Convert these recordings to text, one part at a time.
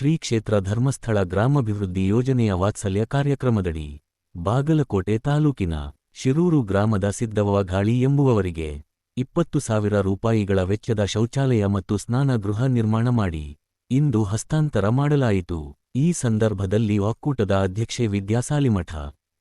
ಶ್ರೀ ಕ್ಷೇತ್ರ ಧರ್ಮಸ್ಥಳ ಗ್ರಾಮಾಭಿವೃದ್ಧಿ ಯೋಜನೆಯ ವಾತ್ಸಲ್ಯ ಕಾರ್ಯಕ್ರಮದಡಿ ಬಾಗಲಕೋಟೆ ತಾಲೂಕಿನ ಶಿರೂರು ಗ್ರಾಮದ ಸಿದ್ದವ್ವ ಗಾಳಿ ಎಂಬುವವರಿಗೆ ಇಪ್ಪತ್ತು ಸಾವಿರ ರೂಪಾಯಿಗಳ ವೆಚ್ಚದ ಶೌಚಾಲಯ ಮತ್ತು ಸ್ನಾನಗೃಹ ನಿರ್ಮಾಣ ಮಾಡಿ ಇಂದು ಹಸ್ತಾಂತರ ಮಾಡಲಾಯಿತು. ಈ ಸಂದರ್ಭದಲ್ಲಿ ಒಕ್ಕೂಟದ ಅಧ್ಯಕ್ಷೆ ವಿದ್ಯಾಸಾಲಿಮಠ,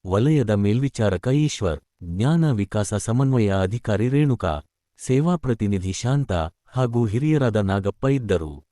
ವಲಯದ ಮೇಲ್ವಿಚಾರಕ ಈಶ್ವರ್, ಜ್ಞಾನ ವಿಕಾಸ ಸಮನ್ವಯ ಅಧಿಕಾರಿ ರೇಣುಕಾ, ಸೇವಾ ಪ್ರತಿನಿಧಿ ಶಾಂತ ಹಾಗೂ ಹಿರಿಯರಾದ ನಾಗಪ್ಪ ಇದ್ದರು.